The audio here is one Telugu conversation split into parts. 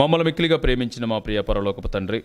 మమ్మల్ని మిక్కిలిగా ప్రేమించిన మా ప్రియ పరలోకపు తండ్రి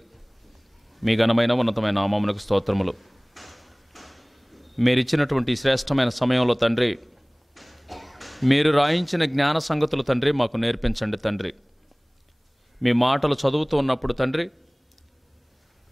మీ ఘనమైన ఉన్నతమైన నామమునకు స్తోత్రములు. మీరిచ్చినటువంటి ఇచ్చినటువంటి శ్రేష్టమైన సమయంలో తండ్రి మీరు రాయించిన జ్ఞాన సంగతులు తండ్రి మాకు నేర్పించండి తండ్రి. మీ మాటలు చదువుతూ ఉన్నప్పుడు తండ్రి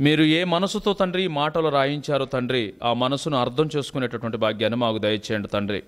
మీరు ఏ మనసుతో తండ్రి ఈ మాటలు రాయించారో తండ్రి ఆ మనసును అర్థం చేసుకునేటటువంటి భాగ్యాన్ని మాకు దయచేయండి తండ్రి.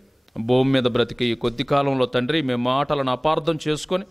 భూమి మీద బ్రతికి ఈ కొద్ది కాలంలో తండ్రి మీ మాటలను అపార్థం చేసుకొని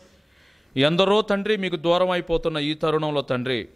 ఎందరో తండ్రి మీకు దూరం అయిపోతున్న ఈ తరుణంలో తండ్రి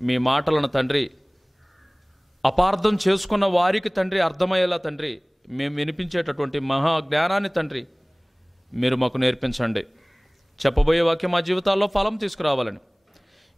మీ మాటలను తండ్రి అపార్థం చేసుకున్న వారికి తండ్రి అర్థమయ్యేలా తండ్రి మేము వినిపించేటటువంటి మహా జ్ఞానాన్ని తండ్రి మీరు మాకు నేర్పించండి. చెప్పబోయే వాక్యం మా జీవితాల్లో ఫలం తీసుకురావాలని.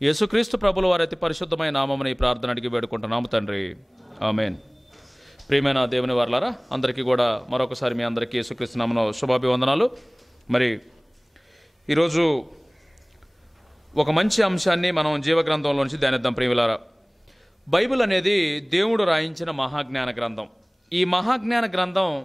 యేసుక్రీస్తు ప్రభుల వారి అతి పరిశుద్ధమైన నామమున ఈ ప్రార్థన అడిగి వేడుకుంటున్నాము తండ్రి. ఆమెన్. ప్రియమైన దేవుని వారలారా అందరికీ కూడా మరొకసారి మీ అందరికీ యేసుక్రీస్తు నామన శుభాభివందనాలు. మరి ఈరోజు ఒక మంచి అంశాన్ని మనం జీవగ్రంథంలో నుంచి ధ్యానిద్దాం ప్రేమిలారా బైబిల్ అనేది దేవుడు రాయించిన మహాజ్ఞాన గ్రంథం. ఈ మహాజ్ఞాన గ్రంథం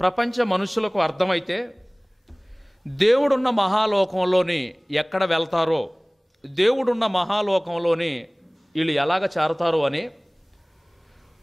ప్రపంచ మనుషులకు అర్థమైతే దేవుడున్న మహాలోకంలోని ఎక్కడ వెళ్తారో దేవుడున్న మహాలోకంలోని వీళ్ళు ఎలాగ చేరతారో అని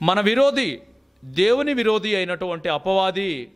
మన విరోధి దేవుని విరోధి అయినటువంటి అపవాది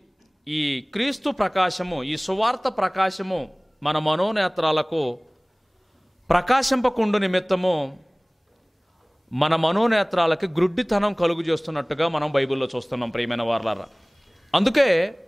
ఈ క్రీస్తు ప్రకాశము ఈ సువార్త ప్రకాశము మన మనోనేత్రాలకు ప్రకాశింపకుండు నిమిత్తము మన మనోనేత్రాలకి గ్రుడ్డితనం కలుగు చేస్తున్నట్టుగా మనం బైబిల్లో చూస్తున్నాం ప్రియమైన వార్లారా. అందుకే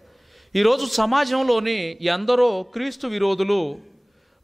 ఈరోజు సమాజంలోని ఎందరో క్రీస్తు విరోధులు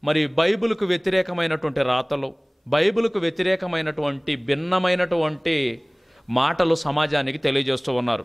మరి బైబిల్కు వ్యతిరేకమైనటువంటి రాతలు బైబిల్కు వ్యతిరేకమైనటువంటి భిన్నమైనటువంటి మాటలు సమాజానికి తెలియజేస్తూ ఉన్నారు.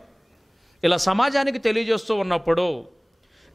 ఇలా సమాజానికి తెలియజేస్తూ ఉన్నప్పుడు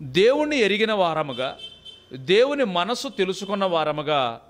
దేవుణ్ణి ఎరిగిన వారముగా దేవుని మనసు తెలుసుకున్న వారముగా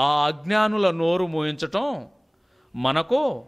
ఆ అజ్ఞానుల నోరు మూయించటం మనకు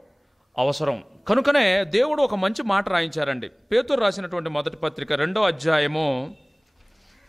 అవసరం. కనుకనే దేవుడు ఒక మంచి మాట రాయించారండి. పేతురు రాసినటువంటి మొదటి పత్రిక రెండో అధ్యాయము.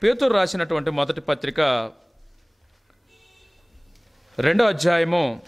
పేతురు రాసినటువంటి మొదటి పత్రిక రెండో అధ్యాయము.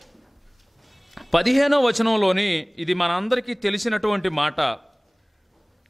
పదిహేనో వచనంలోని ఇది మనందరికీ తెలిసినటువంటి మాట.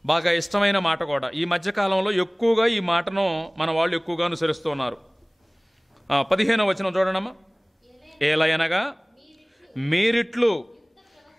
బాగా ఇష్టమైన మాట కూడా. ఈ మధ్యకాలంలో ఎక్కువగా ఈ మాటను మన వాళ్ళు ఎక్కువగా అనుసరిస్తున్నారు పదిహేనో వచనం చూడనమ్మా ఏలయనగా మీరిట్లు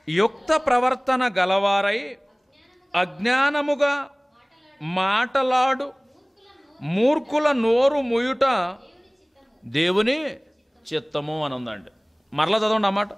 యుక్త ప్రవర్తన గలవారై అజ్ఞానముగా మాటలాడు మూర్ఖుల నోరు ముయుట దేవుని చిత్తము అని ఉందండి మరలా చదవండి అన్నమాట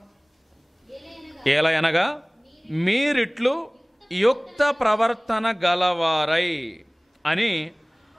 ఎలా అనగా మీరిట్లు యుక్త ప్రవర్తన గలవారై అని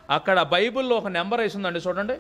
అక్కడ బైబిల్లో ఒక నెంబర్ వేసిందండి చూడండి.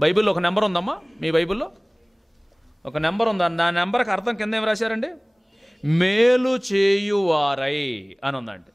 బైబిల్లో ఒక నెంబర్ ఉందమ్మా మీ బైబిల్లో? ఒక నెంబర్ ఉందా? నా నెంబర్కి అర్థం కింద ఏం రాశారండి? మేలు చేయువారై అని ఉందండి.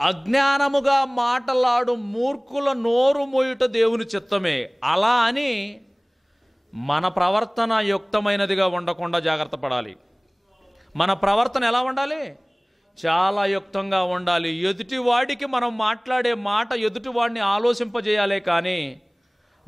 అజ్ఞానముగా మాటలాడు మూర్ఖుల నోరు మోయుట దేవుని చిత్తమే. అలా అని మన ప్రవర్తన యుక్తమైనదిగా ఉండకుండా జాగ్రత్త పడాలి. మన ప్రవర్తన ఎలా ఉండాలి? చాలా యుక్తంగా ఉండాలి. ఎదుటివాడికి మనం మాట్లాడే మాట ఎదుటివాడిని ఆలోచింపజేయాలే కానీ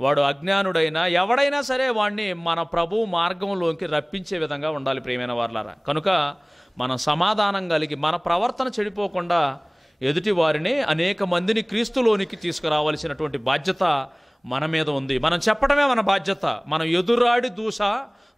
వాడు అజ్ఞానుడైనా ఎవడైనా సరే వాడిని మన ప్రభు మార్గంలోకి రప్పించే విధంగా ఉండాలి ప్రియమైన వార్లారా. కనుక మన సమాధానం కలిగి మన ప్రవర్తన చెడిపోకుండా ఎదుటి వారిని అనేక మందిని క్రీస్తులోనికి తీసుకురావాల్సినటువంటి బాధ్యత మన మీద ఉంది. మనం చెప్పడమే మన బాధ్యత. మనం ఎదురాడి దూష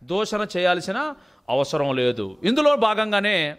దూషణ చేయాల్సిన అవసరం లేదు. ఇందులో భాగంగానే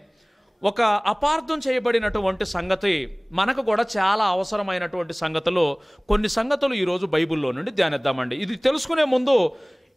ఒక అపార్థం చేయబడినటువంటి సంగతి మనకు కూడా చాలా అవసరమైనటువంటి సంగతులు. కొన్ని సంగతులు ఈరోజు బైబిల్లో నుండి ధ్యానిద్దామండి. ఇది తెలుసుకునే ముందు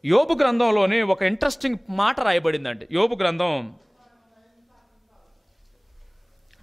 యోబు గ్రంథంలోనే ఒక ఇంట్రెస్టింగ్ మాట రాయబడిందండి. యోబు గ్రంథం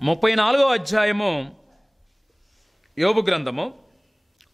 ముప్పై నాలుగో అధ్యాయము. యోబు గ్రంథము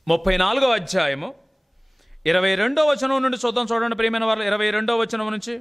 ముప్పై నాలుగో అధ్యాయము. ఇరవై రెండో వచనం నుండి చూద్దాం చూడండి ప్రియమైన వారు. ఇరవై రెండో వచనం నుంచి.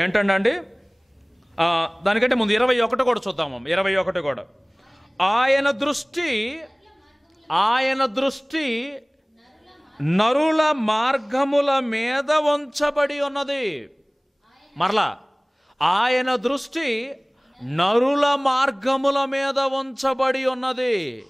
ఏంటండి అండి దానికంటే ముందు ఇరవై ఒకటి కూడా చూద్దాము ఇరవై ఒకటి కూడా. ఆయన దృష్టి ఆయన దృష్టి నరుల మార్గముల మీద ఉంచబడి ఉన్నది. మరలా ఆయన దృష్టి నరుల మార్గముల మీద ఉంచబడి ఉన్నది.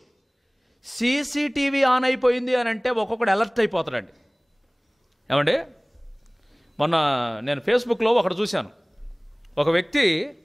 సీసీటీవీ ఆన్ అయిపోయింది అని అంటే ఒక్కొక్కడు అలర్ట్ అయిపోతాడండి. ఏమండి? మొన్న నేను ఫేస్బుక్లో ఒకటి చూశాను. ఒక వ్యక్తి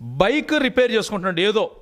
బైక్ రిపేర్ చేసుకుంటున్నాడు ఏదో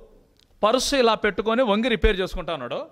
పర్సు ఇలా పెట్టుకొని వంగి రిపేర్ చేసుకుంటా ఉన్నాడు.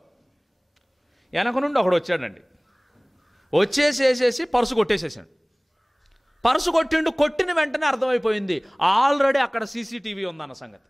వెనక నుండి ఒకడు వచ్చాడండి. వచ్చేసేసేసి పర్సు కొట్టేసేసాడు. పర్సు కొట్టిండు కొట్టిన వెంటనే అర్థమైపోయింది ఆల్రెడీ అక్కడ సీసీటీవీ ఉందన్న సంగతి.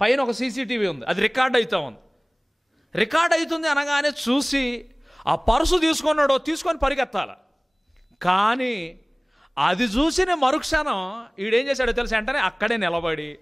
పైన ఒక సీసీటీవీ ఉంది అది రికార్డ్ అవుతా ఉంది. రికార్డ్ అవుతుంది అనగానే చూసి ఆ పర్సు తీసుకున్నాడో తీసుకొని పరిగెత్తాల. కానీ అది చూసిన మరుక్షణం ఈడేం చేశాడో తెలుసు? వెంటనే అక్కడే నిలబడి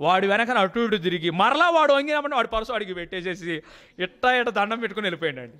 వాడి వెనకన అటు ఇటు తిరిగి మరలా వాడు వంగినప్పుడు వాడి పర్సు వాడికి పెట్టేసేసి ఇట్ట ఇట్ట దండం పెట్టుకుని వెళ్ళిపోయాడండి.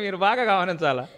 మీరు బాగా గమనించాలా?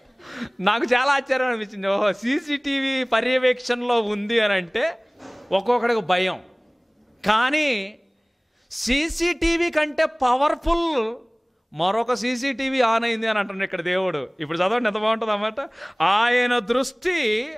నాకు చాలా ఆశ్చర్యం అనిపించింది. ఓహో సీసీటీవీ పర్యవేక్షణలో ఉంది అని అంటే ఒక్కొక్కడికి భయం. కానీ సీసీటీవీ కంటే పవర్ఫుల్ మరొక సీసీటీవీ ఆన్ అయింది అని అంటున్నాడు ఇక్కడ దేవుడు. ఇప్పుడు చదవండి ఎంత బాగుంటుంది అన్నమాట? ఆయన దృష్టి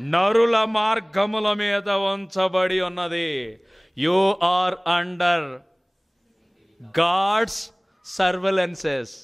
నరుల మార్గముల మీద ఉంచబడి ఉన్నది. You are under god's surveillances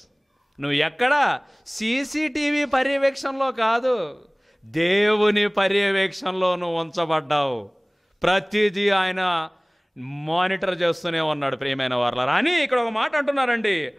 నువ్వు ఎక్కడ? సీసీటీవీ పర్యవేక్షణలో కాదు. దేవుని పర్యవేక్షణలో నువ్వు ఉంచబడ్డావు. ప్రతిదీ ఆయన మానిటర్ చేస్తూనే ఉన్నాడు ప్రియమైన వార్ల అని ఇక్కడ ఒక మాట అంటున్నారండి.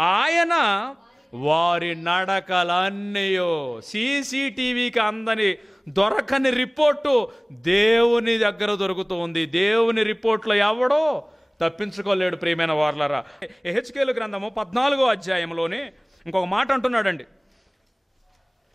ఆయన వారి నడకలన్నీ సీసీటీవీకి అందని దొరకని రిపోర్టు దేవుని దగ్గర దొరుకుతూ ఉంది. దేవుని రిపోర్ట్లో ఎవడో తప్పించుకోలేడు ప్రియమైన వార్లరా. హెచ్కేలు గ్రంథము పద్నాలుగో అధ్యాయంలోనే ఇంకొక మాట అంటున్నాడండి.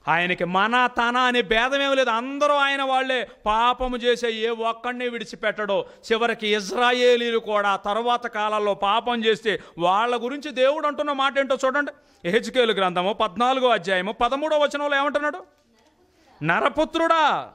ఆయనకి మన తన అనే భేదమేమి లేదు. అందరూ ఆయన వాళ్ళే. పాపము చేసే ఏ ఒక్కడిని విడిచిపెట్టడో. చివరికి ఇజ్రాయేలీలు కూడా తర్వాత కాలాల్లో పాపం చేస్తే వాళ్ళ గురించి దేవుడు అంటున్న మాట ఏంటో చూడండి. హెచ్కేలు గ్రంథము పద్నాలుగో అధ్యాయము పదమూడో వచనంలో ఏమంటున్నాడు? నరపుత్రుడా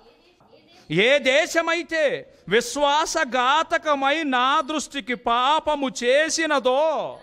ఏ దేశమైతే విశ్వాసఘాతకమై నా దృష్టికి పాపము చేసినదో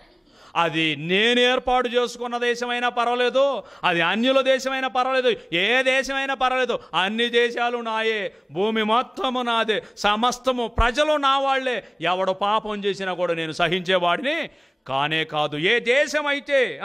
అది నేను ఏర్పాటు చేసుకున్న దేశమైనా పర్వాలేదు అది అన్యుల దేశమైనా పర్వాలేదు ఏ దేశమైనా పర్వాలేదు అన్ని దేశాలు నాయే భూమి మొత్తము నాదే సమస్తము ప్రజలు నా వాళ్ళే ఎవడు పాపం చేసినా కూడా నేను సహించేవాడిని కానే కాదు. ఏ దేశమైతే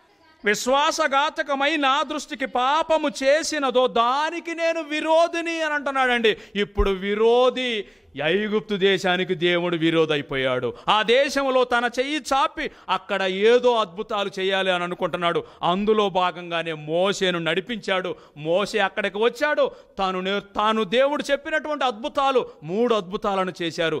విశ్వాసఘాతకమై నా దృష్టికి పాపము చేసినదో దానికి నేను విరోధిని అని అంటున్నాడండి. ఇప్పుడు విరోధి ఐగుప్తు దేశానికి దేవుడు విరోధైపోయాడు. ఆ దేశంలో తన చెయ్యి చాపి అక్కడ ఏదో అద్భుతాలు చేయాలి అని అనుకుంటున్నాడు. అందులో భాగంగానే మోసేను నడిపించాడు. మోసే అక్కడికి వచ్చాడు. తాను తాను దేవుడు చెప్పినటువంటి అద్భుతాలు మూడు అద్భుతాలను చేశారు.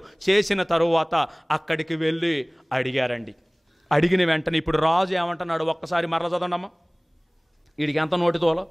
చేసిన తరువాత అక్కడికి వెళ్ళి అడిగారండి. అడిగిన వెంటనే ఇప్పుడు రాజు ఏమంటున్నాడు? ఒక్కసారి మరల చదవండమ్మా. వీడికి ఎంత నోటితోలో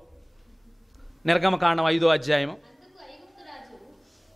నిర్గమకాండం ఐదో అధ్యాయము.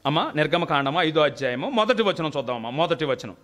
అమ్మా నిర్గమకాండము ఐదో అధ్యాయము. మొదటి వచనం చూద్దామమ్మా మొదటి వచనం.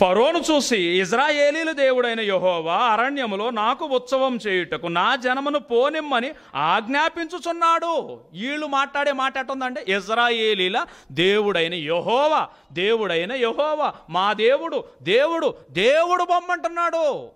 ఫరోను చూసి ఇజ్రాయేలీల దేవుడైన యహోవా అరణ్యములో నాకు ఉత్సవం చేయుటకు నా జనమును పోనిమ్మని ఆజ్ఞాపించుచున్నాడు. వీళ్ళు మాట్లాడే మాట ఎట్టుందంటే ఇజ్రాయేలీల దేవుడైన యహోవా దేవుడైన యహోవా మా దేవుడు దేవుడు దేవుడు బొమ్మంటున్నాడు.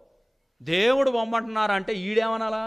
దేవుడు బొమ్మంటున్నారంటే ఈడేమనాలా?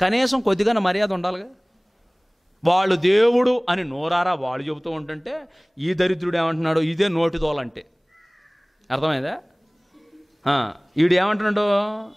కనీసం కొద్దిగా మర్యాద ఉండాలిగా. వాళ్ళు దేవుడు అని నోరారా వాళ్ళు చెబుతూ ఉంటుంటే ఈ దరిద్రుడు ఏమంటున్నాడు? ఇదే నోటితోలంటే అర్థమైందా? ఈడు ఏమంటున్నాడు?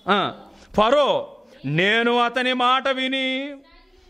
ఆ, ఫరో నేను అతని మాట విని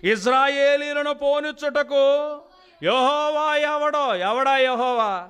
ఇజ్రాయేలీలను పోనిచ్చుటకు యహోవా ఎవడో? ఎవడా యహోవా?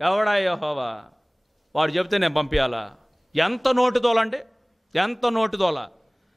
ఎవడా యహోవా? వాడు చెప్తే నేను పంపించాలా ఎంత నోటితోలండి ఎంత నోటితోల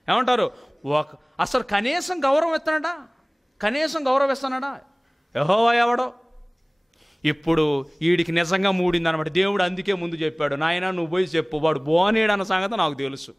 ఏమంటారు? ఒక అసలు కనీసం గౌరవం ఎత్తనడా? కనీసం గౌరవిస్తానడా? యహోవా ఎవడో? ఇప్పుడు వీడికి నిజంగా మూడిందనమాట దేవుడు అందుకే ముందు చెప్పాడు నాయన నువ్వు పోయి చెప్పు వాడు బోనేడన్న సంగతి నాకు తెలుసు.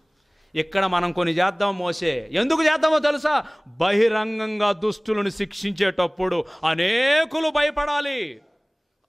ఇక్కడ మనం కొన్ని చేద్దాం మోసే. ఎందుకు చేద్దామో తెలుసా? బహిరంగంగా దుస్తులను శిక్షించేటప్పుడు అనేకులు భయపడాలి.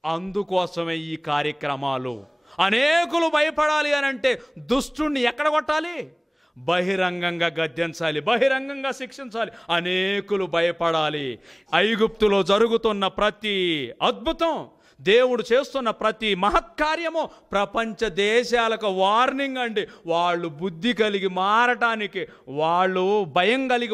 అందుకోసమే ఈ కార్యక్రమాలు. అనేకులు భయపడాలి అని అంటే దుష్టుణ్ణి ఎక్కడ కొట్టాలి? బహిరంగంగా గద్దించాలి బహిరంగంగా శిక్షించాలి. అనేకులు భయపడాలి. ఐగుప్తులో జరుగుతున్న ప్రతి అద్భుతం దేవుడు చేస్తున్న ప్రతి మహత్కార్యము ప్రపంచ దేశాలకు వార్నింగ్ అండి. వాళ్ళు బుద్ధి కలిగి మారటానికి వాళ్ళు భయం కలిగి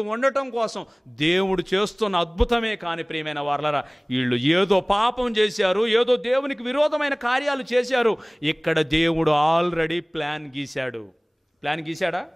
ఉండటం కోసం దేవుడు చేస్తున్న అద్భుతమే కాని ప్రియమైన వాళ్ళరా వీళ్ళు ఏదో పాపం చేశారు ఏదో దేవునికి విరోధమైన కార్యాలు చేశారు. ఇక్కడ దేవుడు ఆల్రెడీ ప్లాన్ గీశాడు. ప్లాన్ గీశాడా?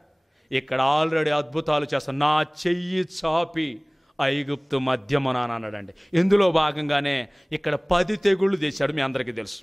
ఇక్కడ ఆల్రెడీ అద్భుతాలు చేస్తాను. నా చెయ్యి చాపి ఐగుప్తు మధ్యమున అని అన్నాడండి. ఇందులో భాగంగానే ఇక్కడ పది తెగుళ్ళు తెచ్చాడు మీ అందరికీ తెలుసు.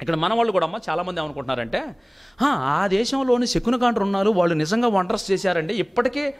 ఇక్కడ మన వాళ్ళు కూడా అమ్మ చాలామంది ఏమనుకుంటున్నారంటే "ఆ, దేశంలోని శకునకాండ్రు ఉన్నారు వాళ్ళు నిజంగా వండర్స్ చేశారండి. ఇప్పటికే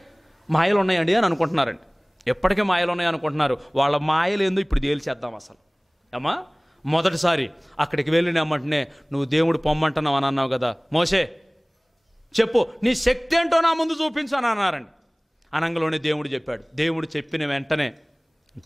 మాయలు ఉన్నాయండి అని అనుకుంటున్నారండి. ఎప్పటికీ మాయలు ఉన్నాయి అనుకుంటున్నారు. వాళ్ళ మాయలు ఏందో ఇప్పుడు తేల్చేద్దాం అసలు. అమ్మా మొదటిసారి అక్కడికి వెళ్ళిన వెంటనే నువ్వు దేవుడు పొమ్మంటున్నావు అని అన్నావు కదా. మోసే చెప్పు నీ శక్తి ఏంటో నా ముందు చూపించు అని అన్నారండి. అనంగలోనే దేవుడు చెప్పాడు. దేవుడు చెప్పిన వెంటనే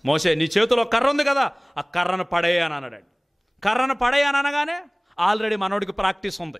మోసే నీ చేతిలో కర్ర ఉంది కదా ఆ కర్రను పడేయ అని అన్నాడండి. కర్రను పడేయ అని అనగానే ఆల్రెడీ మనోడికి ప్రాక్టీస్ ఉంది.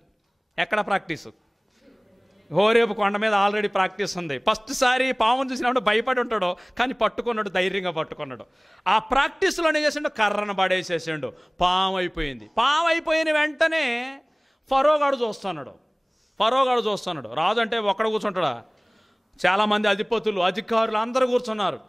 ఎక్కడ ప్రాక్టీస్? హోరేపు కొండ మీద ఆల్రెడీ ప్రాక్టీస్ ఉంది. ఫస్ట్ సారి పామును చూసినప్పుడు భయపడి ఉంటాడు కానీ పట్టుకున్నాడు ధైర్యంగా పట్టుకున్నాడు. ఆ ప్రాక్టీస్లో ఏం చేసిండు? కర్రను పడేసేసిండు. పాము అయిపోయింది. పాము అయిపోయిన వెంటనే ఫరోగాడు చూస్తున్నాడు. పరోగాడు చూస్తున్నాడు. రాజు అంటే ఒక్కడ కూర్చుంటాడా? చాలామంది అధిపతులు అధికారులు అందరూ కూర్చున్నారు.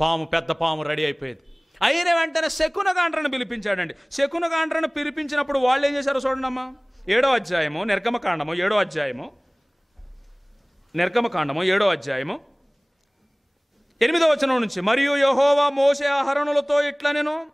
పాము పెద్ద పాము రెడీ అయిపోయేది. అయిన వెంటనే శకునగాండ్రను పిలిపించాడండి. శకునగాండ్రను పిలిపించినప్పుడు వాళ్ళు ఏం చేశారు చూడండమ్మా. ఏడో అధ్యాయము నిర్గమకాండము ఏడో అధ్యాయము. నిర్గమకాండము ఏడో అధ్యాయము. ఎనిమిదో వచనం నుంచి మరియు యహోవా మోసే ఆహరణలతో ఇట్లా నేను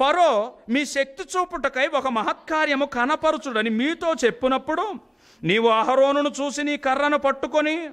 ఫరో మీ శక్తి చూపుటకై ఒక మహత్కార్యము కనపరచుడని మీతో చెప్పినప్పుడు నీవు అహరోనును చూసి నీ కర్రను పట్టుకొని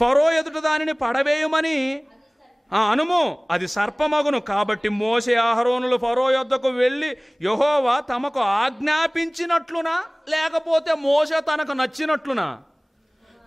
ఫరో ఎదుట దానిని పడవేయమని. ఆ అనుము అది సర్పమగును. కాబట్టి మోసే ఆహరోనులు ఫరో యొద్దకు వెళ్ళి యహోవా తమకు ఆజ్ఞాపించినట్లునా? లేకపోతే మోసే తనకు నచ్చినట్లునా?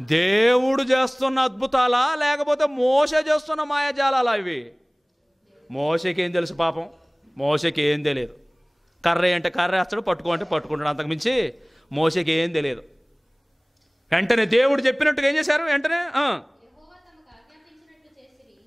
దేవుడు చేస్తున్న అద్భుతాలా? లేకపోతే మోస చేస్తున్న మాయాజాలాలా ఇవి? మోసకేం తెలుసు పాపం? మోసకి ఏం తెలియదు కర్ర అంటే కర్ర వేస్తాడు పట్టుకో అంటే పట్టుకుంటాడు. అంతకుమించి మోసకి ఏం తెలియదు వెంటనే దేవుడు చెప్పినట్టుగా ఏం చేశారు? వెంటనే చేసిరి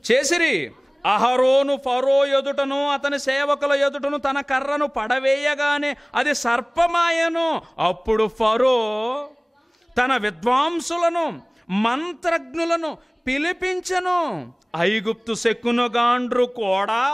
చేసిరి. అహరోను ఫరో ఎదుటను అతని సేవకుల ఎదుటను తన కర్రను పడవేయగానే అది సర్పమాయను. అప్పుడు ఫరో తన విద్వాంసులను మంత్రజ్ఞులను పిలిపించను. ఐగుప్తు శకునగాండ్రు కూడా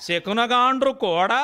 శకునగాండ్రు కూడా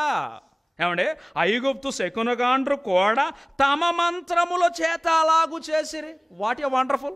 ఏమండి? ఐగుప్తు శకునగాండ్రు కూడా తమ మంత్రముల చేత అలాగు చేసిరి. వాట్ ఏ వండర్ఫుల్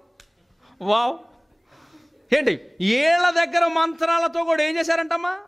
వావ్ ఏంటి? ఏళ్ళ దగ్గర మంత్రాలతో కూడా ఏం చేశారంటమ్మా?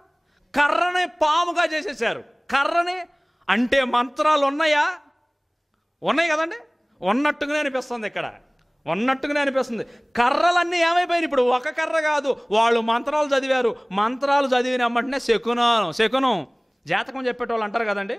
కర్రని పాముగా చేసేసారు కర్రని అంటే మంత్రాలు ఉన్నాయా? ఉన్నాయి కదండి? ఉన్నట్టుగానే అనిపిస్తుంది ఇక్కడ. ఉన్నట్టుగానే అనిపిస్తుంది. కర్రలన్నీ ఏమైపోయినాయి? ఇప్పుడు ఒక కర్ర కాదు. వాళ్ళు మంత్రాలు చదివారు. మంత్రాలు చదివిన వెంటనే శకునం శకునం. జాతకం చెప్పేటోళ్ళు అంటారు కదండి?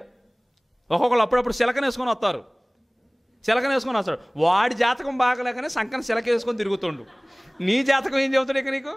ఒక్కొక్కరు అప్పుడప్పుడు చిలకన వేసుకొని వస్తారు. చిలకన వేసుకొని వస్తాడు వాడి జాతకం బాగలేకనే సంకన చిలక వేసుకొని తిరుగుతుండు. నీ జాతకం ఏం చెబుతాడు ఇక నీకు?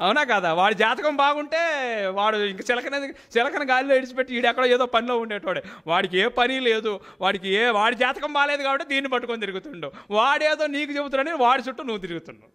అవునా కదా? వాడి జాతకం బాగుంటే వాడు ఇంక చిలకన చిలకన గాలిలో ఇడిచిపెట్టి ఈడు ఎక్కడో ఏదో పనిలో ఉండేటోడే. వాడికి ఏ పని లేదు. వాడికి ఏ వాడి జాతకం బాగాలేదు కాబట్టి దీన్ని పట్టుకొని తిరుగుతుండు. వాడేదో నీకు చెబుతున్నాడని వాడి చుట్టూ నువ్వు తిరుగుతున్నావు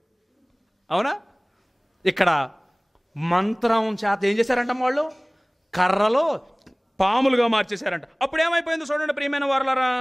అవునా? ఇక్కడ మంత్రం చేత ఏం చేశారంట వాళ్ళు? కర్రలో పాములుగా మార్చేశారంట. అప్పుడు ఏమైపోయింది చూడండి ప్రియమైన వారులరా?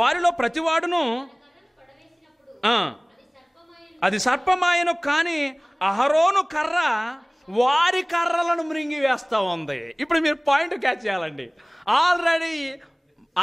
వారిలో ప్రతివాడును అది సర్పమాయను అది సర్పమాయను కానీ అహరోను కర్ర వారి కర్రలను మృంగి వేస్తూ ఉంది. ఇప్పుడు మీరు పాయింట్ క్యాచ్ చేయాలండి. ఆల్రెడీ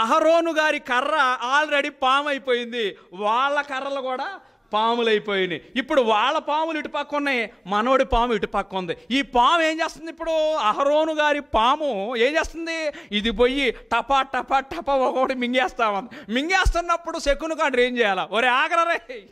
అహరోను గారి కర్ర ఆల్రెడీ పాము అయిపోయింది వాళ్ళ కర్రలు కూడా పాములు అయిపోయినాయి. ఇప్పుడు వాళ్ళ పాములు ఇటు పక్క ఉన్నాయి మనోడి పాము ఇటు పక్క ఉంది. ఈ పాము ఏం చేస్తుంది ఇప్పుడు? అహరోను గారి పాము ఏం చేస్తుంది? ఇది పోయి టపా టపా టపా ఒకటి మింగేస్తా మింగేస్తున్నప్పుడు శకును కాడు ఏం చేయాలా? ఒరే ఆగరరే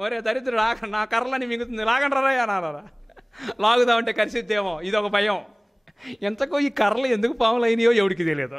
ఒరే దరిద్రుడు ఆగ నా కర్రలని మింగుతుంది. లాగండ్రరే అన్నారా? లాగుదామంటే కరిసిద్దేమో. ఇది ఒక భయం. ఎంతకో ఈ కర్రలు ఎందుకు పాములు అయినాయో ఎవడికి తెలియదు.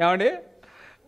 ఏమండి?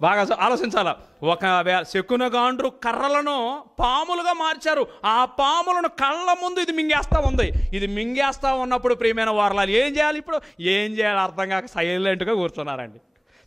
బాగా ఆలోచించాల? ఒక ఒకవేళ శకునగాండ్రు కర్రలను పాములుగా మార్చారు. ఆ పాములను కళ్ళ ముందు ఇది మింగేస్తా ఉంది. ఇది మింగేస్తా ఉన్నప్పుడు ప్రియమైన వారలాలు ఏం చేయాలి ఇప్పుడు? ఏం చేయాలి అర్థం కాక సైలెంట్గా కూర్చున్నారండి.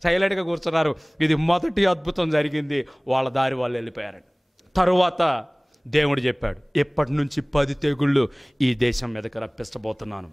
సైలెంట్గా కూర్చున్నారు. ఇది మొదటి అద్భుతం జరిగింది. వాళ్ళ దారి వాళ్ళు వెళ్ళిపోయారండి. తరువాత దేవుడు చెప్పాడు ఎప్పటి నుంచి పది తెగుళ్ళు ఈ దేశం మీదకి రప్పిస్తబోతున్నాను.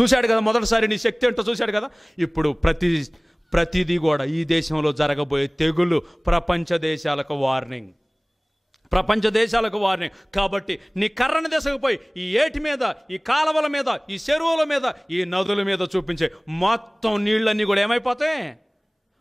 చూశాడు కదా మొదటిసారి నీ శక్తి ఏంటో చూశాడు కదా? ఇప్పుడు ప్రతి ప్రతిదీ కూడా ఈ దేశంలో జరగబోయే తెగులు ప్రపంచ దేశాలకు వార్నింగ్. ప్రపంచ దేశాలకు వార్నింగ్. కాబట్టి నీ కర్రని దశకుపోయి ఈ ఏటి మీద ఈ కాలవల మీద ఈ చెరువుల మీద ఈ నదుల మీద చూపించే మొత్తం నీళ్ళన్నీ కూడా ఏమైపోతాయి?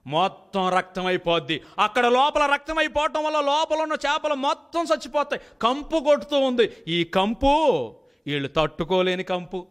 మొత్తం రక్తం అయిపోద్ది. అక్కడ లోపల రక్తం అయిపోవటం వల్ల లోపల ఉన్న చేపలు మొత్తం చచ్చిపోతాయి. కంపు కొట్టుతూ ఉంది. ఈ కంపు వీళ్ళు తట్టుకోలేని కంపు.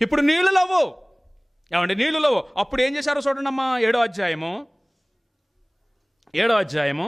ఇప్పుడు నీళ్ళు లేవు. ఏమండి నీళ్ళలో అప్పుడు ఏం చేశారో చూడండమ్మా ఏడో అధ్యాయము. ఏడో అధ్యాయము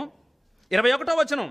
ఇరవై ఒకటో వచనం.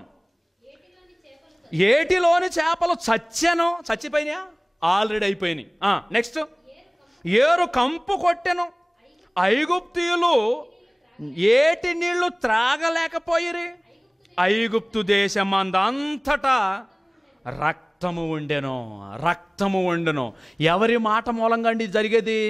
ఏటిలోని చేపలు ఏటిలోని చచ్చెను చచ్చిపోయినాయా? ఆల్రెడీ అయిపోయినాయి. నెక్స్ట్ ఏరు కంపు కొట్టెను. ఐగుప్తీయులు ఏటి నీళ్ళు త్రాగలేకపోయిరి? ఐగుప్తు దేశమందంతటా రక్తము ఉండెను రక్తము ఉండెను ఎవరి మాట మూలంగా అండి జరిగేది?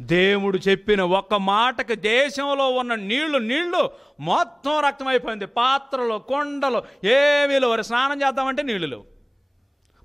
దేవుడు చెప్పిన ఒక మాటకి దేశంలో ఉన్న నీళ్ళు నీళ్ళు మొత్తం రక్తం అయిపోయింది పాత్రలు కొండలు ఏమీ లేవు. స్నానం చేద్దామంటే నీళ్ళు లేవు.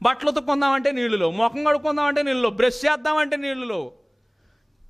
బట్టలు ఉతుక్కుందామంటే నీళ్ళు లేవు. ముఖం కడుక్కుందామంటే నీళ్ళు లేవు. బ్రష్ చేద్దామంటే నీళ్ళు లేవు.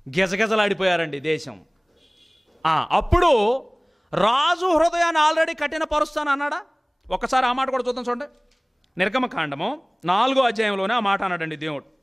గిజగిజలాడిపోయారండి దేశం. అప్పుడు రాజు హృదయాన్ని ఆల్రెడీ కఠిన పరుస్తాను అన్నాడా? ఒకసారి ఆ మాట కూడా చూద్దాం చూడండి. నిర్గమకాండము నాలుగో అధ్యాయంలోనే ఆ మాట అన్నాడండి దేవుడు.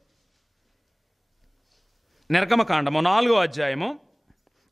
నిర్గమకాండము నాలుగో అధ్యాయము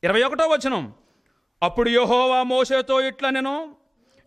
ఇరవై ఒకటో వచనం. అప్పుడు యహోవా మోషేతో ఇట్లా నేను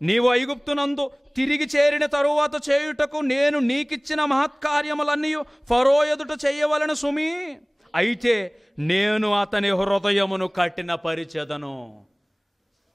నీవు ఐగుప్తునందు తిరిగి చేరిన తరువాత చేయుటకు నేను నీకిచ్చిన మహత్కార్యములన్నీ ఫరో ఎదుట చేయవలను సుమి. అయితే నేను అతని హృదయమును కట్టిన పరిచెదను.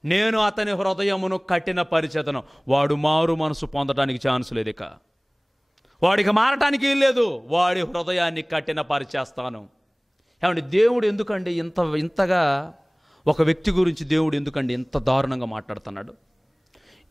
నేను అతని హృదయమును కట్టిన పరిచదను. వాడు మారు మనసు పొందడానికి ఛాన్స్ లేదు ఇక వాడికి మారటానికి లేదు. వాడి హృదయాన్ని కట్టిన పరిచేస్తాను. ఏమండి దేవుడు ఎందుకండి ఇంత ఇంతగా ఒక వ్యక్తి గురించి దేవుడు ఎందుకండి ఇంత దారుణంగా మాట్లాడుతున్నాడు?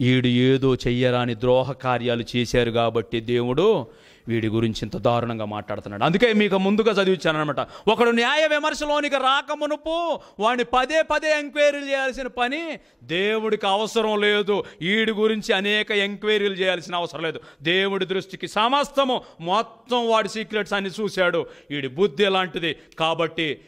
వీడు ఏదో చెయ్యరాని ద్రోహ కార్యాలు చేశారు కాబట్టి దేవుడు వీడి గురించి ఇంత దారుణంగా మాట్లాడుతున్నాడు. అందుకే మీకు ముందుగా చదివించానమాట ఒకడు న్యాయ విమర్శలోనికి రాకమునుపు వాడిని పదే పదే ఎంక్వైరీలు చేయాల్సిన పని దేవుడికి అవసరం లేదు. వీడి గురించి అనేక ఎంక్వైరీలు చేయాల్సిన అవసరం లేదు. దేవుడి దృష్టికి సమస్తము మొత్తం వాడి సీక్రెట్స్ అన్ని చూశాడు. వీడి బుద్ధి ఎలాంటిది? కాబట్టి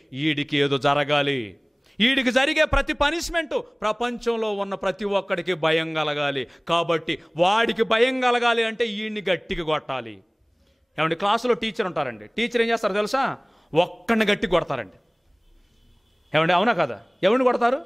వీడికి ఏదో జరగాలి. వీడికి జరిగే ప్రతి పనిష్మెంటు ప్రపంచంలో ఉన్న ప్రతి ఒక్కడికి భయం కలగాలి. కాబట్టి వాడికి భయం కలగాలి అంటే వీడిని గట్టిగా కొట్టాలి. ఏమండి క్లాసులో టీచర్ ఉంటారండి. టీచర్ ఏం చేస్తారు తెలుసా? ఒక్కడిని గట్టి కొడతారండి. ఏమండి అవునా కదా? ఎవరిని కొడతారు?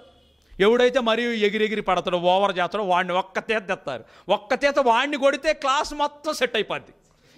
ఎవడైతే మరీ ఎగిరెగిరి పడతాడో ఓవర్ చేస్తాడో వాడిని ఒక్క తీత తెస్తారు. ఒక్క తీత వాడిని కొడితే క్లాస్ మొత్తం సెట్ అయిపోద్ది.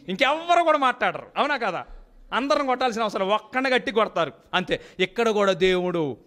ఇంకెవ్వరు కూడా మాట్లాడరు. అవునా కదా? అందరం కొట్టాల్సిన అవసరం ఒక్కడిని గట్టి కొడతారు. అంతే. ఇక్కడ కూడా దేవుడు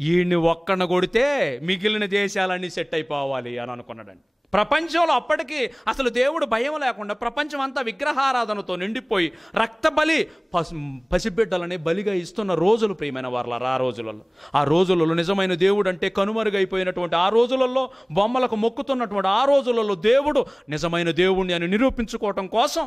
ఈయన్ని ఒక్కడిని కొడితే మిగిలిన దేశాలన్నీ సెట్ అయిపోవాలి అని అనుకున్నాడండి. ప్రపంచంలో అప్పటికి అసలు దేవుడు భయం లేకుండా ప్రపంచం అంతా విగ్రహారాధనతో నిండిపోయి రక్తబలి పసి పసిబిడ్డలని బలిగా ఇస్తున్న రోజులు ప్రియమైన వాళ్ళ ఆ రోజులలో. ఆ రోజులలో నిజమైన దేవుడు అంటే కనుమరుగైపోయినటువంటి ఆ రోజులలో బొమ్మలకు మొక్కుతున్నటువంటి ఆ రోజులలో దేవుడు నిజమైన దేవుణ్ణి అని నిరూపించుకోవటం కోసం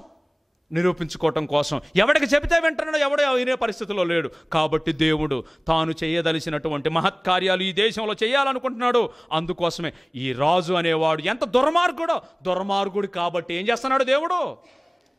నిరూపించుకోవటం కోసం. ఎవడికి చెబితే వింటున్నాడో ఎవడో వినే పరిస్థితిలో లేడు. కాబట్టి దేవుడు తాను చేయదలిసినటువంటి మహత్కార్యాలు ఈ దేశంలో చేయాలనుకుంటున్నాడు. అందుకోసమే ఈ రాజు అనేవాడు ఎంత దుర్మార్గుడో. దుర్మార్గుడు కాబట్టి ఏం చేస్తున్నాడు దేవుడు?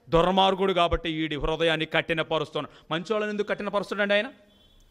దుర్మార్గుడు కాబట్టి ఈడి హృదయాన్ని కఠినపరుస్తున్నాడు. మంచోళ్ళని ఎందుకు కఠినపరుస్తాడండి ఆయన?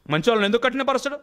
మంచోళ్ళని ఎందుకు కఠినపరచడు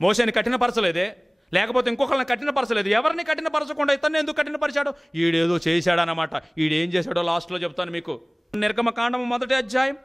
మోసాన్ని కఠినపరచలేదే. లేకపోతే ఇంకొకరిని కఠినపరచలేదు. ఎవరిని కఠినపరచకుండా ఇతన్ని ఎందుకు కఠినపరిచాడు? ఈడేదో చేశాడనమాట ఈడేం చేశాడో లాస్ట్లో చెప్తాను మీకు. నిర్గమకాండము మొదటి అధ్యాయం.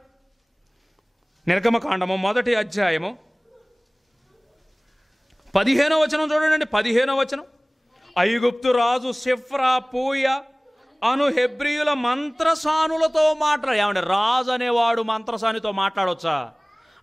నిర్గమకాండము మొదటి అధ్యాయము. పదిహేనో వచనం చూడండి పదిహేనో వచనం. ఐగుప్తు రాజు సిఫ్రా పూయ అను హెబ్రియుల మంత్రసానులతో మాట్లాడు ఏమంటే రాజు అనేవాడు మంత్రసానితో మాట్లాడవచ్చా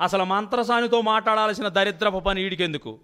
అసలు మంత్రసానితో మాట్లాడాల్సిన దరిద్రపు పని ఈడికెందుకు?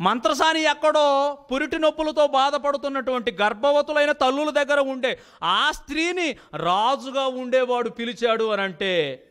మంత్రసాని ఎక్కడో పురిటి నొప్పులతో బాధపడుతున్నటువంటి గర్భవతులైన తల్లుల దగ్గర ఉండే ఆ స్త్రీని రాజుగా ఉండేవాడు పిలిచాడు అని అంటే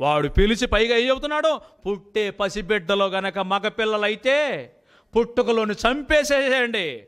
వాడు పిలిచి పైగా ఏం చెబుతున్నాడు? పుట్టే పసిబిడ్డలో గనక మగపిల్లలైతే పుట్టుకలోని చంపేసేయండి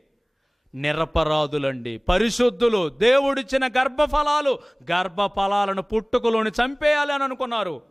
నిరపరాధులండి పరిశుద్ధులు దేవుడిచ్చిన గర్భఫలాలు గర్భఫలాలను పుట్టుకలోని చంపేయాలి అని అనుకున్నారు.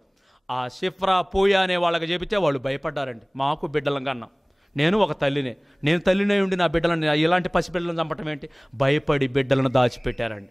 ఆ షిఫ్రా పూయ అనే వాళ్ళకి చెబితే వాళ్ళు భయపడ్డారండి. మాకు బిడ్డలం కన్నా. నేను ఒక తల్లినే. నేను తల్లినే ఉండి నా బిడ్డలను ఇలాంటి పసిబిడ్డలను చంపటం ఏంటి? భయపడి బిడ్డలను దాచిపెట్టారండి.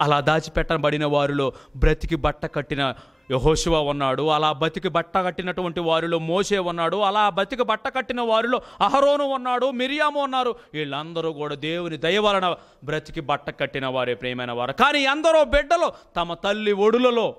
అలా దాచిపెట్టబడిన వారిలో బ్రతికి బట్ట కట్టిన యహోశివ ఉన్నాడు అలా బతికి బట్ట కట్టినటువంటి వారిలో మోసే ఉన్నాడు అలా బతికి బట్ట కట్టిన వారిలో అహరోను ఉన్నాడు మిరియాము ఉన్నారు. వీళ్ళందరూ కూడా దేవుని దయ వలన బ్రతికి బట్ట కట్టిన వారే ప్రేమైన వారు. కానీ అందరూ బిడ్డలు తమ తల్లి ఒడులలో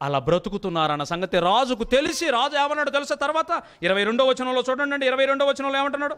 అలా బ్రతుకుతున్నారన్న సంగతి రాజుకు తెలిసి రాజు ఏమన్నాడు తెలుసా తర్వాత? ఇరవై రెండో వచనంలో చూడండి ఇరవై రెండో వచనంలో ఏమంటున్నాడు?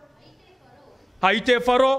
అయితే ఫరో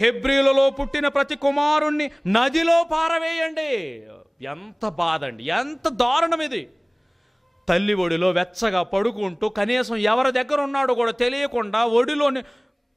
హెబ్రిలలో పుట్టిన ప్రతి కుమారుణ్ణి నదిలో పారవేయండి. ఎంత బాధ అండి ఎంత దారుణం ఇది. తల్లి ఒడిలో వెచ్చగా పడుకుంటూ కనీసం ఎవరి దగ్గర ఉన్నాడో కూడా తెలియకుండా ఒడిలోని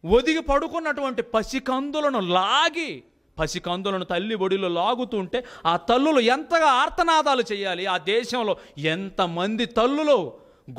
ఒదిగి పడుకున్నటువంటి పసికందులను లాగి పసికందులను తల్లి ఒడిలో లాగుతుంటే ఆ తల్లులు ఎంతగా ఆర్తనాదాలు చేయాలి? ఆ దేశంలో ఎంతమంది తల్లులు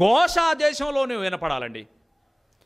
ఘోష ఆ దేశంలోనే వినపడాలండి.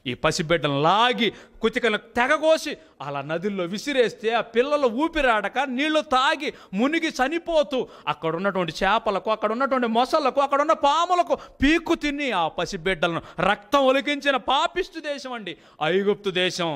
ఈ పసిబిడ్డను లాగి కుతికలను తెగగోసి అలా నదుల్లో విసిరేస్తే ఆ పిల్లలు ఊపిరాడక నీళ్ళు తాగి మునిగి చనిపోతూ అక్కడ ఉన్నటువంటి చేపలకు అక్కడ ఉన్నటువంటి మొసళ్ళకు అక్కడ ఉన్న పాములకు పీక్కు తిని ఆ పసిబిడ్డలను రక్తం ఒలికించిన పాపిస్తు దేశం అండి ఐగుప్తు దేశం.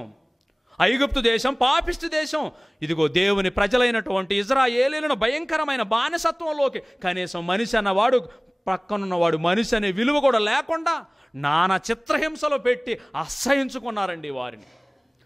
ఐగుప్తు దేశం పాపిష్టి దేశం. ఇదిగో దేవుని ప్రజలైనటువంటి ఇజ్రాయేలీలను భయంకరమైన బానిసత్వంలోకి కనీసం మనిషి అన్నవాడు పక్కనున్నవాడు మనిషి అనే విలువ కూడా లేకుండా నానా చిత్రహింసలు పెట్టి అసహించుకున్నారండి వారిని.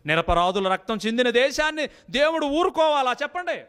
నిరపరాధుల రక్తం చెందిన దేశాన్ని దేవుడు ఊరుకోవాలా చెప్పండి?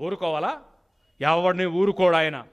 ఊరుకోవాలా? ఎవరిని ఊరుకోడు ఆయన?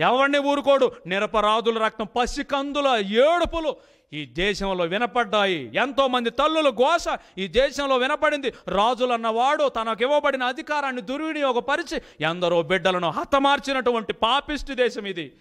ఎవరిని ఊరుకోడు? నిరపరాధుల రక్తం పసికందుల ఏడుపులు. ఈ దేశంలో వినపడ్డాయి ఎంతోమంది తల్లుల ఘోష ఈ దేశంలో వినపడింది రాజులన్నవాడు తనకు ఇవ్వబడిన అధికారాన్ని దుర్వినియోగపరిచి ఎందరో బిడ్డలను హతమార్చినటువంటి పాపిష్టి దేశం ఇది.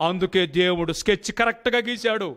అందుకే దేవుడు స్కెచ్ కరెక్ట్గా గీశాడు.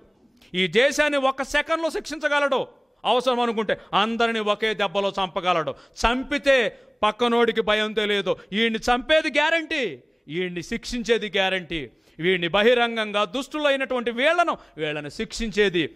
ఈ దేశాన్ని ఒక సెకండ్లో శిక్షించగలడు. అవసరం అనుకుంటే అందరిని ఒకే దెబ్బలో చంపగలడు. చంపితే పక్కనోడికి భయం తెలియదు. వీడిని చంపేది గ్యారంటీ. వీడిని శిక్షించేది గ్యారంటీ. వీడిని బహిరంగంగా దుష్టులైనటువంటి వీళ్ళను వీళ్ళని శిక్షించేది.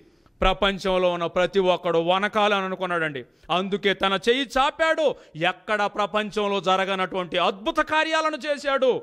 ప్రపంచంలో ఉన్న ప్రతి ఒక్కడు వనకాలని అనుకున్నాడండి. అందుకే తన చెయ్యి చాపాడు. ఎక్కడ ప్రపంచంలో జరగనటువంటి అద్భుత కార్యాలను చేశాడు.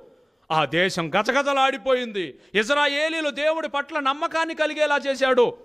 ఆ దేశం గజగజలాడిపోయింది. ఇజ్రాయేలీలు దేవుడి పట్ల నమ్మకాన్ని కలిగేలా చేశాడు.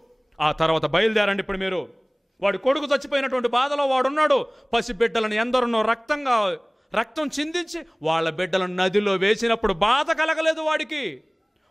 ఆ తర్వాత బయలుదేరండి ఇప్పుడు మీరు. వాడి కొడుకు చచ్చిపోయినటువంటి బాధలో వాడున్నాడు. పసిబిడ్డలను ఎందరునో రక్తంగా రక్తం చిందించి వాళ్ళ బిడ్డలను నదిలో వేసినప్పుడు బాధ కలగలేదు వాడికి.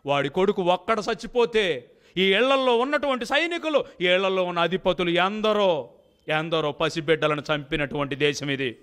వాడి కొడుకు ఒక్కడ చచ్చిపోతే ఈ ఇళ్ళల్లో ఉన్నటువంటి సైనికులు ఈ ఇళ్ళలో ఉన్న అధిపతులు ఎందరో ఎందరో పసిబిడ్డలను చంపినటువంటి దేశం ఇది.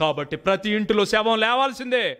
కాబట్టి ప్రతి ఇంటిలో శవం లేవాల్సిందే.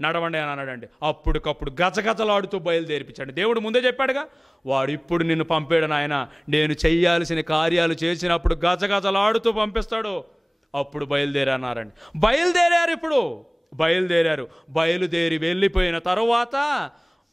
నడవండి అని అన్నాడండి. అప్పటికప్పుడు గజగజలాడుతూ బయలుదేరిపించండి. దేవుడు ముందే చెప్పాడుగా వాడు ఇప్పుడు నిన్ను పంపాడు నాయన. నేను చేయాల్సిన కార్యాలు చేసినప్పుడు గజగజలాడుతూ పంపిస్తాడు. అప్పుడు బయలుదేరన్నారండి. బయలుదేరారు ఇప్పుడు. బయలుదేరారు. బయలుదేరి వెళ్ళిపోయిన తరువాత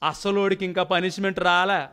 అసలోడికి ఇంకా పనిష్మెంట్ రాలే.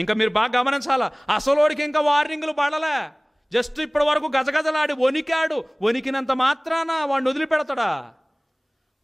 ఇంకా మీరు బాగా గమనించాలా? అసలోడికి ఇంకా వార్నింగ్లు పడలే. జస్ట్ ఇప్పటి వరకు గజగజలాడి వణికాడు. వణికినంత మాత్రాన వాడిని వదిలిపెడతాడా?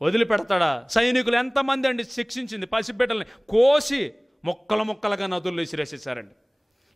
వదిలిపెడతాడా? సైనికులు ఎంతమంది అండి శిక్షించింది? పసిబిడ్డల్ని కోసి ముక్కలు ముక్కలుగా నదుల్లో విసిరేసేసారండి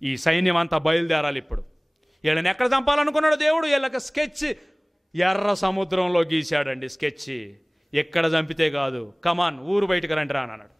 ఈ సైన్యం అంతా బయలుదేరాలి ఇప్పుడు. వీళ్ళని ఎక్కడ చంపాలనుకున్నాడు దేవుడు? వీళ్ళకి స్కెచ్ ఎర్ర సముద్రంలో గీశాడండి స్కెచ్. ఎక్కడ చంపితే కాదు. కమాన్ ఊరు బయటకు రండి రానన్నాడు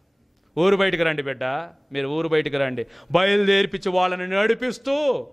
ఊరు బయటకు రండి బిడ్డ. మీరు ఊరు బయటకు రండి. బయలుదేర్పించి వాళ్ళని నడిపిస్తూ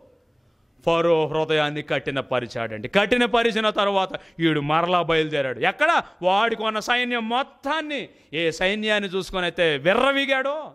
ఫరో హృదయాన్ని కఠిన పరిచాడండి. కఠిన పరిచిన తర్వాత వీడు మరలా బయలుదేరాడు. ఎక్కడ? వాడికి ఉన్న సైన్యం మొత్తాన్ని. ఏ సైన్యాన్ని చూసుకొని అయితే విర్రవిగాడో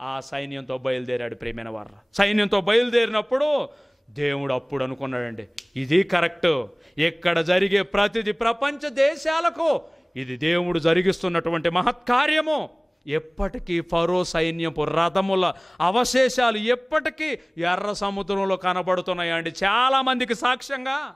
ఆ సైన్యంతో బయలుదేరాడు ప్రేమైన వారు సైన్యంతో బయలుదేరినప్పుడు దేవుడు అప్పుడు అనుకున్నాడండి ఇది కరెక్ట్. ఇక్కడ జరిగే ప్రతిది ప్రపంచ దేశాలకు ఇది దేవుడు జరిగిస్తున్నటువంటి మహత్కార్యము. ఎప్పటికీ ఫరో సైన్యపు రథముల అవశేషాలు ఎప్పటికీ ఎర్ర సముద్రంలో కనబడుతున్నాయండి చాలామందికి సాక్ష్యంగా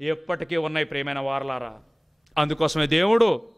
ఎప్పటికీ ఉన్నాయి ప్రేమైన వారలారా. అందుకోసమే దేవుడు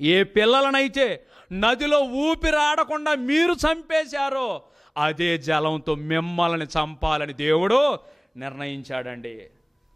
ఏ పిల్లలనైతే నదిలో ఊపిరాడకుండా మీరు చంపేశారో అదే జలంతో మిమ్మల్ని చంపాలని దేవుడు నిర్ణయించాడండి.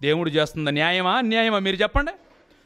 దేవుడు చేస్తుంది న్యాయమా? అన్యాయమా మీరు చెప్పండి.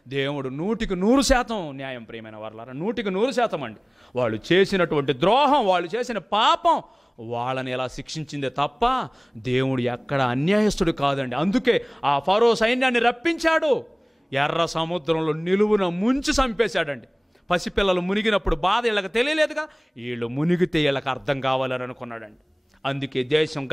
దేవుడు నూటికి నూరు శాతం న్యాయం ప్రియమైన వాళ్ళారా నూటికి నూరు శాతం అండి. వాళ్ళు చేసినటువంటి ద్రోహం వాళ్ళు చేసిన పాపం వాళ్ళని ఎలా శిక్షించిందే తప్ప దేవుడు ఎక్కడ అన్యాయస్తుడు కాదండి. అందుకే ఆ ఫరో సైన్యాన్ని రప్పించాడు. ఎర్ర సముద్రంలో నిలువున ముంచి చంపేశాడండి. పసిపిల్లలు మునిగినప్పుడు బాధ వీళ్ళకి తెలియలేదుగా? వీళ్ళు మునిగితే వీళ్ళకి అర్థం కావాలని అనుకున్నాడండి. అందుకే దేశం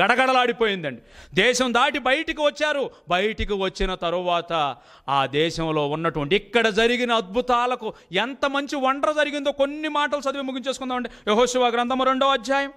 గడగడలాడిపోయిందండి. దేశం దాటి బయటికి వచ్చారు. బయటికి వచ్చిన తరువాత ఆ దేశంలో ఉన్నటువంటి ఇక్కడ జరిగిన అద్భుతాలకు ఎంత మంచి వండర జరిగిందో కొన్ని మాటలు చదివి ముగించేసుకుందామండి. యహోశివ గ్రంథము రెండో అధ్యాయం.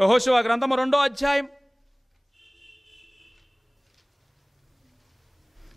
యహోశివ గ్రంథము రెండో అధ్యాయం.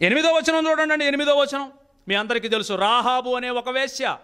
ఎనిమిదో వచనం చూడండి ఎనిమిదో వచనం. మీ అందరికీ తెలుసు రాహాబు అనే ఒక వేశ్య.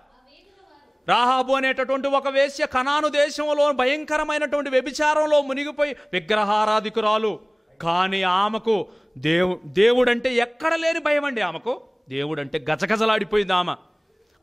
రాహాబు అనేటటువంటి ఒక వేశ్య కనాను దేశంలో భయంకరమైనటువంటి వ్యభిచారంలో మునిగిపోయి విగ్రహారాధికురాలు. కానీ ఆమెకు దేవు దేవుడంటే ఎక్కడ లేని భయం అండి ఆమెకు. దేవుడంటే గజగజలాడిపోయింది ఆమె.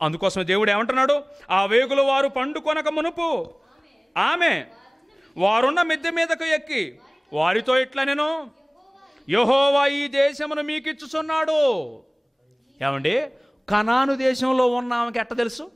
అందుకోసం దేవుడు ఏమంటున్నాడు? ఆ వేగులు వారు పండుకొనక మునుపు. ఆమె వారున్న మిద్దె మీదకు ఎక్కి వారితో ఇట్లా నేను యహోవా ఈ దేశమును మీకు ఇచ్చుచున్నాడు ఏమండి? కనాను దేశంలో ఉన్న ఆమెకి ఎట్ట తెలుసు?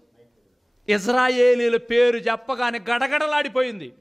ఇజ్రాయేలీల పేరు చెప్పగానే గడగడలాడిపోయింది.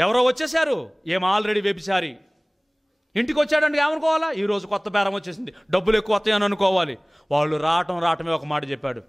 ఎవరో వచ్చేసారు ఏం ఆల్రెడీ వ్యభిచారి. ఇంటికి వచ్చాడంటే ఏమనుకోవాలా? ఈరోజు కొత్త బేరం వచ్చేసింది. డబ్బులు ఎక్కువ వస్తాయని అనుకోవాలి. వాళ్ళు రావటం రావటమే ఒక మాట చెప్పాడు.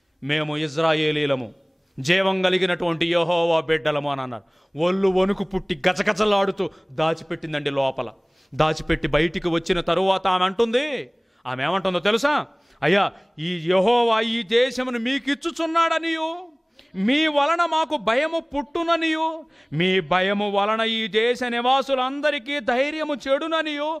మేము ఇజ్రాయేలీలము. జీవం కలిగినటువంటి యహోవా బిడ్డలము అని అన్నారు. ఒళ్ళు వణుకు పుట్టి గజగజలాడుతూ దాచిపెట్టిందండి లోపల. దాచిపెట్టి బయటికి వచ్చిన తరువాత ఆమె అంటుంది ఆమె ఏమంటుందో తెలుసా? అయ్యా ఈ యహోవా ఈ దేశమును మీకు ఇచ్చుచున్నాడనియు మీ వలన మాకు భయము పుట్టుననియు. మీ భయము వలన ఈ దేశ నివాసులందరికీ ధైర్యము చెడుననియు.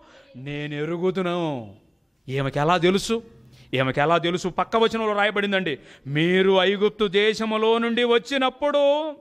నేను ఎరుగుదును. ఈమెకి ఎలా తెలుసు? ఈమెకి ఎలా తెలుసు? పక్క వచనంలో రాయబడిందండి మీరు ఐగుప్తు దేశములో నుండి వచ్చినప్పుడు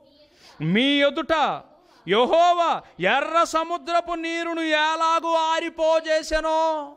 మీ ఎదుట యహోవా ఎర్ర సముద్రపు నీరును ఎలాగూ ఆరిపోజేసెనో.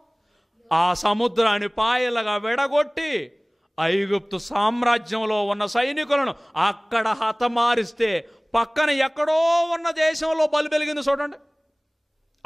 ఆ సముద్రాన్ని పాయలుగా విడగొట్టి ఐగుప్తు సామ్రాజ్యంలో ఉన్న సైనికులను అక్కడ హతమారిస్తే పక్కన ఎక్కడో ఉన్న దేశంలో బలు వెలిగింది చూడండి.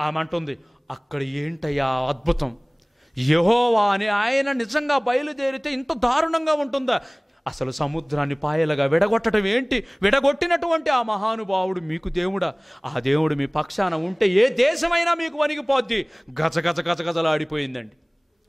ఆమె అంటుంది అక్కడ ఏంటయ్యా అద్భుతం? యహోవా అని ఆయన నిజంగా బయలుదేరితే ఇంత దారుణంగా ఉంటుందా? అసలు సముద్రాన్ని పాయలుగా విడగొట్టడం ఏంటి? విడగొట్టినటువంటి ఆ మహానుభావుడు మీకు దేవుడా? ఆ దేవుడు మీ పక్షాన ఉంటే ఏ దేశమైనా మీకు వణిగిపోద్ది. గజ గజ గజ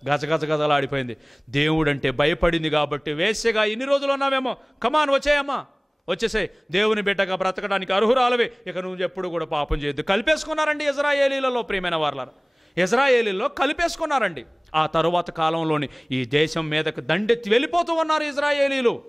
గజలాడిపోయిందండి గజ గజ దేవుడు అంటే భయపడింది కాబట్టి వేసేగా ఇన్ని రోజులు ఉన్నామేమో కమాన్ వచ్చేయమ్మా. వచ్చేసాయి. దేవుని బిడ్డగా బ్రతకడానికి అర్హురాలవే. ఇక నువ్వు ఎప్పుడు కూడా పాపం చేయొద్దు. కలిపేసుకున్నారండి ఇజ్రాయేలీలలో ప్రియమైన వార్లారా. ఇజ్రాయేలీలో కలిపేసుకున్నారండి. ఆ తరువాత కాలంలోని ఈ దేశం మీదకు దండెత్తి వెళ్ళిపోతూ ఉన్నారు ఇజ్రాయేలీలు.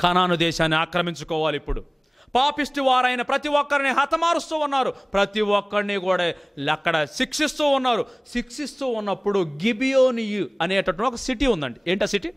కనాను దేశాన్ని ఆక్రమించుకోవాలి ఇప్పుడు. పాపిస్టు వారైన ప్రతి ఒక్కరిని హతమారుస్తూ ఉన్నారు. ప్రతి ఒక్కరిని కూడా అక్కడ శిక్షిస్తూ ఉన్నారు. శిక్షిస్తూ ఉన్నప్పుడు గిబియోనియు అనేటటువంటి ఒక సిటీ ఉందండి. ఏంటా సిటీ?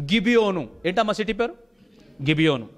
గిబియోను. ఏంటమ్మా సిటీ పేరు? గిబియోను.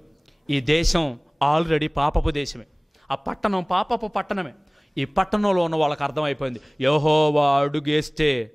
ఈ దేశం ఆల్రెడీ పాపపు దేశమే. ఆ పట్టణం పాపపు పట్టణమే. ఈ పట్టణంలో ఉన్న వాళ్ళకి అర్థమైపోయింది. యహోవా అడుగేస్తే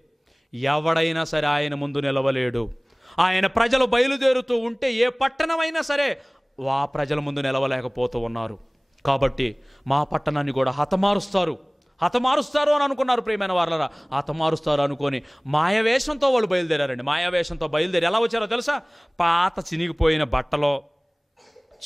ఎవడైనా సరే ఆయన ముందు నిలవలేడు. ఆయన ప్రజలు బయలుదేరుతూ ఉంటే ఏ పట్టణమైనా సరే వా ప్రజల ముందు నిలవలేకపోతూ ఉన్నారు. కాబట్టి మా పట్టణాన్ని కూడా హతమారుస్తారు. హతమారుస్తారు అని అనుకున్నారు ప్రియమైన వాళ్ళరా హతమారుస్తారు అనుకొని మాయవేషంతో వాళ్ళు బయలుదేరారండి. మాయవేషంతో బయలుదేరి ఎలా వచ్చారో తెలుసా? పాత చినిగిపోయిన బట్టలో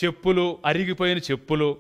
చెప్పులు అరిగిపోయిన చెప్పులు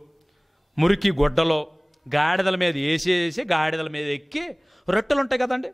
మురికి గుడ్డలో గాడిదల మీద వేసేసి గాడిదల మీద ఎక్కి రొట్టెలు ఉంటాయి కదండి?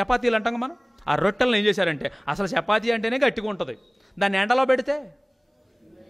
చపాతీలు అంటాం మనం. ఆ రొట్టెలను ఏం చేశారంటే అసలు చపాతీ అంటేనే గట్టిగా ఉంటుంది. దాన్ని ఎండలో పెడితే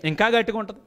ఇంకా గట్టిగా ఉంటుంది.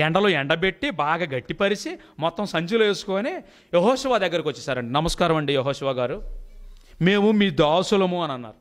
ఎండలో ఎండబెట్టి బాగా గట్టిపరిచి మొత్తం సంచులు వేసుకొని యహోశివా దగ్గరికి వచ్చేసారండి. నమస్కారం అండి యహోశివ గారు. మేము మీ దాసులము అని అన్నారు.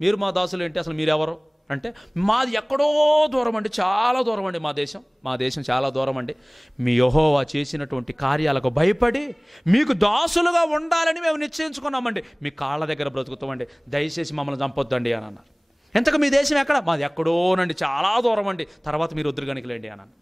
మీరు మా దాసులు ఏంటి? అసలు మీరెవరు? అంటే మాది ఎక్కడో దూరం అండి చాలా దూరం అండి మా దేశం. మా దేశం చాలా దూరం అండి. మీ యహోవా చేసినటువంటి కార్యాలకు భయపడి మీకు దాసులుగా ఉండాలని మేము నిశ్చయించుకున్నామండి. మీ కాళ్ళ దగ్గర బ్రతుకుతామండి. దయచేసి మమ్మల్ని చంపొద్దండి అని అన్నారు. ఎంతకు మీ దేశం ఎక్కడ? మాది ఎక్కడోనండి చాలా దూరం అండి తర్వాత మీరు వద్దురుగానికిలేండి అన్నాను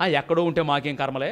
ఆ ఎక్కడో ఉంటే మాకేం కర్మలే?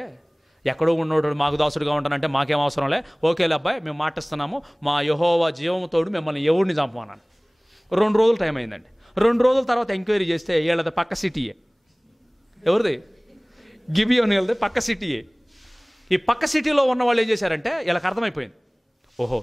ఎక్కడో ఉన్నోడు మాకు దాసుడుగా ఉంటానంటే మాకేం అవసరంలే ఓకేలే అబ్బాయి మేము మాటిస్తున్నాము. మా యహోవా జీవంతోడు మిమ్మల్ని ఎవరిని చంపమన్నాను రెండు రోజులు టైం అయిందండి. రెండు రోజుల తర్వాత ఎంక్వైరీ చేస్తే వీళ్ళది పక్క సిటీయే ఎవరిది? గిబియోని వెళ్ళది పక్క సిటీయే ఈ పక్క సిటీలో ఉన్న వాళ్ళు ఏం చేశారంటే వీళ్ళకి అర్థమైపోయింది. ఓహో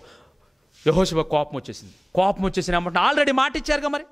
యహోశివ కోపం వచ్చేసింది. కోపం వచ్చేసింది ఏమంటే ఆల్రెడీ మాట ఇచ్చారుగా మరి.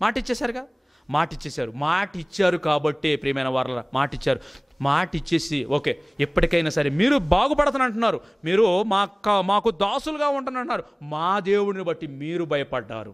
మాట ఇచ్చేశారుగా మాట ఇచ్చేశారు మాట ఇచ్చారు కాబట్టి ప్రియమైన వారు మాట ఇచ్చారు మాట ఇచ్చేసి ఓకే ఎప్పటికైనా సరే మీరు బాగుపడతానంటున్నారు. మీరు మా మాకు దాసులుగా ఉంటానంటున్నారు మా దేవుడిని బట్టి మీరు భయపడ్డారు.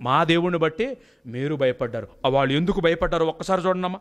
మా దేవుడిని బట్టి మీరు భయపడ్డారు. వాళ్ళు ఎందుకు భయపడ్డారో ఒక్కసారి చూడండమ్మా.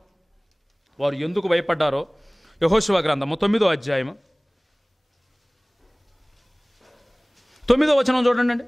వారు ఎందుకు భయపడ్డారో యహోశివ గ్రంథము తొమ్మిదో అధ్యాయము. తొమ్మిదో వచనం చూడండి అండి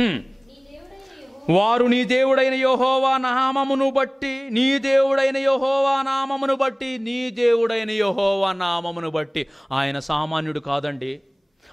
ఉమ్. నీ దేవుడైన యెహోవా వారు నీ దేవుడైన యహోవా నామమును బట్టి నీ దేవుడైన యహోవా నామమును బట్టి నీ దేవుడైన యహోవా నామమును బట్టి. ఆయన సామాన్యుడు కాదండి.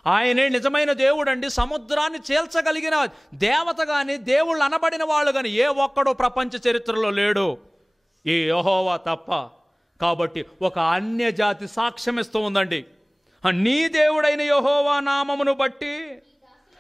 ఆయనే నిజమైన దేవుడండి. సముద్రాన్ని చేల్చగలిగిన దేవత కానీ దేవుళ్ళు అనబడిన వాళ్ళు కానీ ఏ ఒక్కడో ప్రపంచ చరిత్రలో లేడు. ఈ యహోవా తప్ప. కాబట్టి ఒక అన్యజాతి సాక్ష్యం ఇస్తూ ఉందండి నీ దేవుడైన యహోవా నామమును బట్టి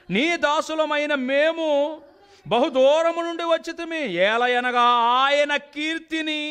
నీ దాసులమైన మేము బహుదూరము నుండి వచ్చితిమి. ఏలయనగా ఆయన కీర్తిని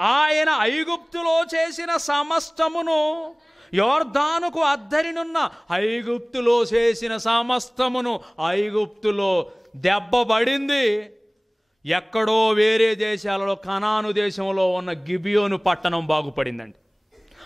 ఆయన ఐగుప్తులో చేసిన సమస్తమును యోర్ధానుకు అద్దరినున్న ఐగుప్తులో చేసిన సమస్తమును ఐగుప్తులో దెబ్బబడింది. ఎక్కడో వేరే దేశాలలో కనాను దేశంలో ఉన్న గిబియోను పట్టణం బాగుపడిందండి.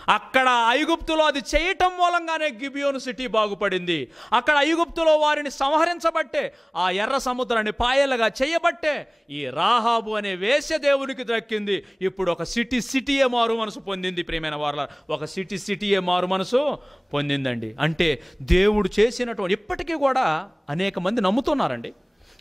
అక్కడ ఐగుప్తులో అది చేయటం మూలంగానే గిబియోను సిటీ బాగుపడింది. అక్కడ ఐగుప్తులో వారిని సంహరించబట్టే ఆ ఎర్ర సముద్రాన్ని పాయలుగా చేయబట్టే ఈ రాహాబు అనే వేశ్య దేవునికి దక్కింది. ఇప్పుడు ఒక సిటీ సిటీయే మారు మనసు పొందింది ప్రియమైన వార్ల. ఒక సిటీ సిటీయే మారు మనసు పొందిందండి. అంటే దేవుడు చేసినటువంటి ఇప్పటికీ కూడా అనేక మంది నమ్ముతున్నారండి.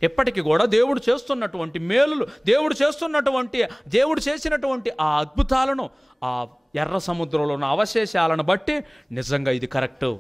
ఎప్పటికీ కూడా దేవుడు చేస్తున్నటువంటి మేలులు దేవుడు చేస్తున్నటువంటి దేవుడు చేసినటువంటి ఆ అద్భుతాలను ఆ ఎర్ర సముద్రంలో ఉన్న అవశేషాలను బట్టి నిజంగా ఇది కరెక్ట్.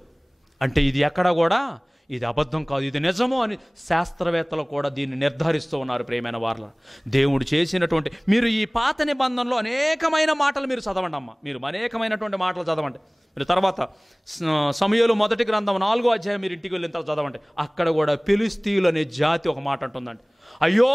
అంటే ఇది ఎక్కడ కూడా ఇది అబద్ధం కాదు ఇది నిజము అని శాస్త్రవేత్తలు కూడా దీన్ని నిర్ధారిస్తూ ఉన్నారు ప్రేమైన వార్ల. దేవుడు చేసినటువంటి మీరు ఈ పాత నిబంధనలో అనేకమైన మాటలు మీరు చదవండి అమ్మ. మీరు అనేకమైనటువంటి మాటలు చదవండి. మీరు తర్వాత సమయంలో సమయలు మొదటి గ్రంథం నాలుగో అధ్యాయం మీరు ఇంటికి వెళ్ళిన తర్వాత చదవండి. అక్కడ కూడా పిలిస్తీయులు అనే జాతి ఒక మాట అంటుందండి. అయ్యో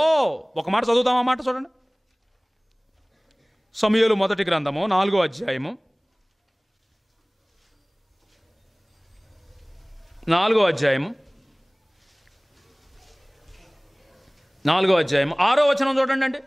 ఒక మాట చదువుతాం ఆ మాట చూడండి. సమయలు మొదటి గ్రంథము నాలుగో అధ్యాయము. నాలుగో అధ్యాయము. నాలుగో అధ్యాయం ఆరో వచనం చూడండి అండి.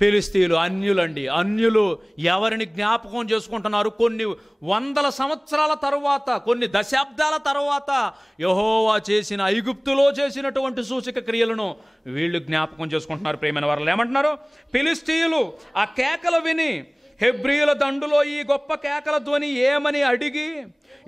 ఫిలిస్తీన్లు అన్యులండి. అన్యులు ఎవరిని జ్ఞాపకం చేసుకుంటున్నారు? కొన్ని వందల సంవత్సరాల తరువాత కొన్ని దశాబ్దాల తరువాత యహోవా చేసిన ఐగుప్తులో చేసినటువంటి సూచక క్రియలను వీళ్ళు జ్ఞాపకం చేసుకుంటున్నారు. ప్రేమైన వారు ఏమంటున్నారు? ఫిలిస్తీయులు ఆ కేకలు విని హెబ్రియుల దండులో ఈ గొప్ప కేకల ధ్వని ఏమని అడిగి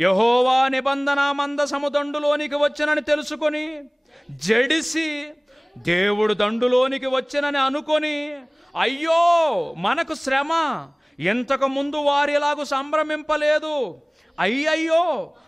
యహోవా నిబంధన మందసము దండులోనికి వచ్చనని తెలుసుకొని జడిసి దేవుడు దండులోనికి వచ్చనని అనుకొని అయ్యో మనకు శ్రమ ఇంతకు ముందు వారిలాగు సంభ్రమింపలేదు. అయ్యయ్యో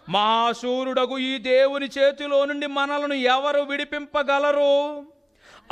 మా సూర్యుడగు ఈ దేవుని చేతిలో నుండి మనలను ఎవరు విడిపింపగలరు?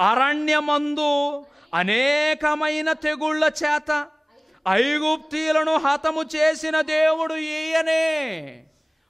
అరణ్యమందు అనేకమైన తెగుళ్ళ చేత ఐగుప్తీయులను హతము చేసిన దేవుడు ఈయనే.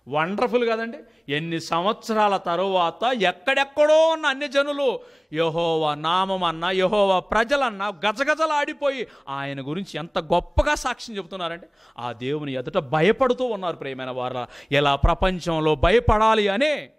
వండర్ఫుల్ కదండి. ఎన్ని సంవత్సరాల తరువాత ఎక్కడెక్కడో ఉన్న అన్ని జనులు యహోవా నామమన్నా యహోవ ప్రజలన్నా గజగజలాడిపోయి ఆయన గురించి ఎంత గొప్పగా సాక్ష్యం చెబుతున్నారంటే ఆ దేవుని ఎదుట భయపడుతూ ఉన్నారు ప్రియమైన వారు ఎలా ప్రపంచంలో భయపడాలి అనే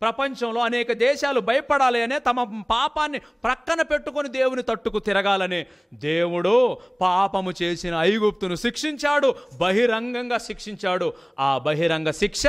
ప్రపంచంలో అనేక దేశాలు భయపడాలి అనే తమ పాపాన్ని ప్రక్కన పెట్టుకొని దేవుని తట్టుకు తిరగాలని దేవుడు పాపము చేసిన ఐగుప్తును శిక్షించాడు బహిరంగంగా శిక్షించాడు. ఆ బహిరంగ శిక్ష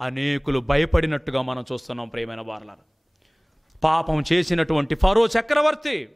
అనేకులు భయపడినట్టుగా మనం చూస్తున్నాం ప్రియమైన వారలారా. పాపం చేసినటువంటి ఫరో చక్రవర్తి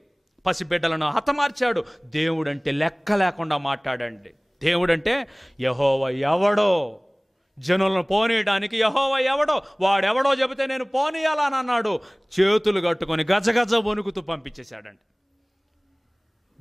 పసిబిడ్డలను హతమార్చాడు. దేవుడంటే లెక్క లేకుండా మాట్లాడండి. దేవుడంటే యహోవ ఎవడో జనులను పోనీయడానికి యహోవ ఎవడో? వాడెవడో చెబితే నేను పోనీయాలని అన్నాడు. చేతులు కట్టుకొని గజగజ వణుకుతూ పంపించేశాడండి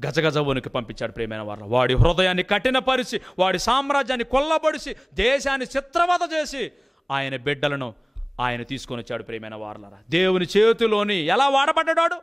గజగజ వణుకు పంపించాడు ప్రేమైన వారు వాడి హృదయాన్ని కఠినపరిచి వాడి సామ్రాజ్యాన్ని కొల్లబడిసి దేశాన్ని చిత్రవద చేసి ఆయన బిడ్డలను ఆయన తీసుకొని వచ్చాడు ప్రేమైన వారలరా దేవుని చేతిలోని ఎలా వాడబడ్డాడు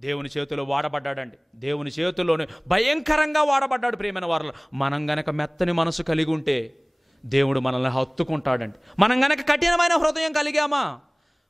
దేవుని చేతిలో వాడబడ్డాడండి. దేవుని చేతిలోని భయంకరంగా వాడబడ్డాడు ప్రేమైన వారలు. మనం గనక మెత్తని మనసు కలిగి ఉంటే దేవుడు మనల్ని హత్తుకుంటాడండి మనం గనక కఠినమైన హృదయం కలిగామా?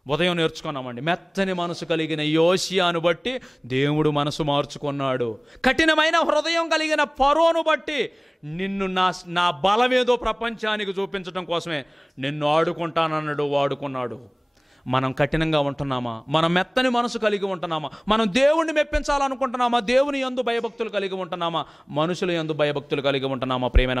ఉదయం నేర్చుకున్నామండి. మెత్తని మనసు కలిగిన యోషియాను బట్టి దేవుడు మనసు మార్చుకున్నాడు. కఠినమైన హృదయం కలిగిన పరోను బట్టి నిన్ను నా నా బలమేదో ప్రపంచానికి చూపించడం కోసమే నిన్ను ఆడుకుంటానన్నాడు వాడుకున్నాడు. మనం కఠినంగా ఉంటున్నామా? మనం మెత్తని మనసు కలిగి ఉంటున్నామా? మనం దేవుణ్ణి మెప్పించాలనుకుంటున్నామా? దేవుని యందు భయభక్తులు కలిగి ఉంటున్నామా? మనుషుల ఎందు భయభక్తులు కలిగి ఉంటున్నామా ప్రేమైన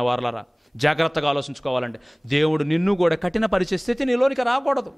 వారలరా? జాగ్రత్తగా ఆలోచించుకోవాలండి. దేవుడు నిన్ను కూడా కఠిన పరిచే స్థితి నీలోనికి రాకూడదు.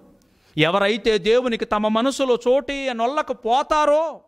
ఎవరైతే దేవునికి తమ మనసులో చోటి నొల్లకు పోతారో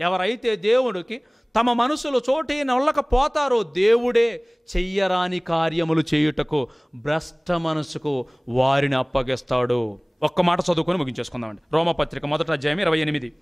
ఎవరైతే దేవుడికి తమ మనసులో చోటి నొల్లక పోతారో దేవుడే చెయ్యరాని కార్యములు చేయుటకు భ్రష్ట మనసుకు వారిని అప్పగిస్తాడు. ఒక్క మాట చదువుకొని ముగించేసుకుందామండి. రోమపత్రిక మొదట అధ్యాయం ఇరవై ఎనిమిది.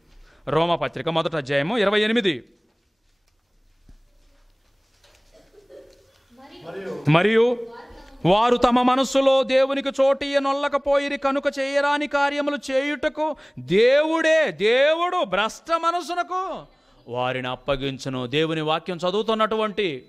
రోమపత్రిక మొదట అధ్యాయము ఇరవై ఎనిమిది. మరియు వారు తమ మనస్సులో దేవునికి చోటియ నొల్లకపోయిరి కనుక చేయరాని కార్యములు చేయుటకు దేవుడే దేవుడు భ్రష్ట మనసునకు వారిని అప్పగించను. దేవుని వాక్యం చదువుతున్నటువంటి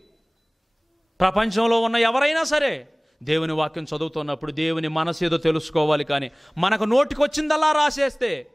ప్రపంచంలో ఉన్న ఎవరైనా సరే దేవుని వాక్యం చదువుతున్నప్పుడు దేవుని మనసు ఏదో తెలుసుకోవాలి కానీ మనకు నోటికి వచ్చిందల్లా రాసేస్తే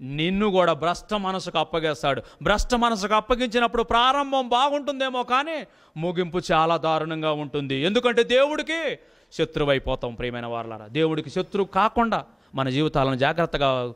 నిన్ను కూడా భ్రష్ట మనసుకు అప్పగేస్తాడు. భ్రష్ట మనసుకు అప్పగించినప్పుడు ప్రారంభం బాగుంటుందేమో కానీ ముగింపు చాలా దారుణంగా ఉంటుంది. ఎందుకంటే దేవుడికి శత్రువు అయిపోతాం ప్రియమైన వారలారా. దేవుడికి శత్రువు కాకుండా మన జీవితాలను జాగ్రత్తగా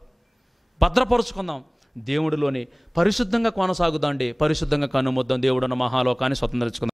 భద్రపరుచుకుందాం. దేవుడిలోని పరిశుద్ధంగా కొనసాగుదాండి పరిశుద్ధంగా కనుమొద్దాం దేవుడున్న మహాలోకాన్ని స్వతంత్రించుకుందాం.